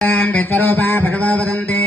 తాం విశ్వరూపా భగవో వదంతి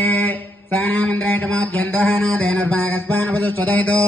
సానామంద్రేటమోద్యందోహనాదేనుర్భాగస్వానపదుష్టదైతో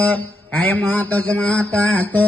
అయం మహత్వసు మహత్వాస్తు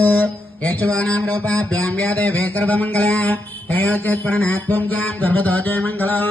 యశువానాం రూపాభ్యాం యాదేవే సర్వమంగళ త్రయోచిత్పరనాత్ పుంసాం సర్వతో జయమంగళం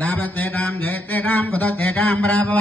లాభస్తేషాం జయస్తేషాం కుతస్తేషాం ప్రాభవ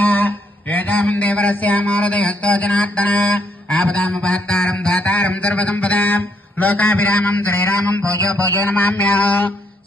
ఏషామం దేవరస్యామోరదయస్తో జనార్దన ఆపదాముపహత్తారం దాతారం సర్వసంపదాం లోకాభిరామం శ్రీరామం భోజో భోజో నమామ్య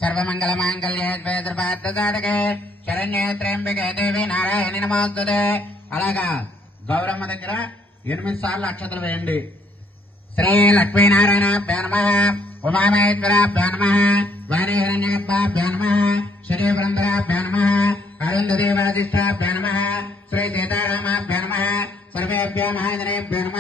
సర్వమంగళమాంగళ్యే ద్వేద్రపార్థసాధకే శరణ్యే త్రయంబికే దేవి నారాయణ నమోస్తుతే. అలాగా గౌరమ్మ దగ్గర ఎనిమిది సార్లు అక్షతలు వేయండి. శ్రీ లక్ష్మీనారాయణ నమ. ఉమామహేశ్వర నమ. వాణి హిరణ్యగర్భ నమ. శ్రీ వృందర నమ. అరుంధతి వాసిష్ఠ నమ. శ్రీ సీతారామ నమ. సర్వేభ్య మహేంద్రే నమ.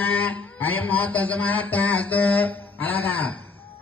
అయం మహోత్సవ అలాగా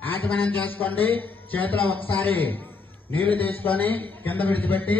ఆచమనం చేసుకోండి. చేతిలో ఒకసారి నీళ్ళు తీసుకొని కింద విడిచిపెట్టి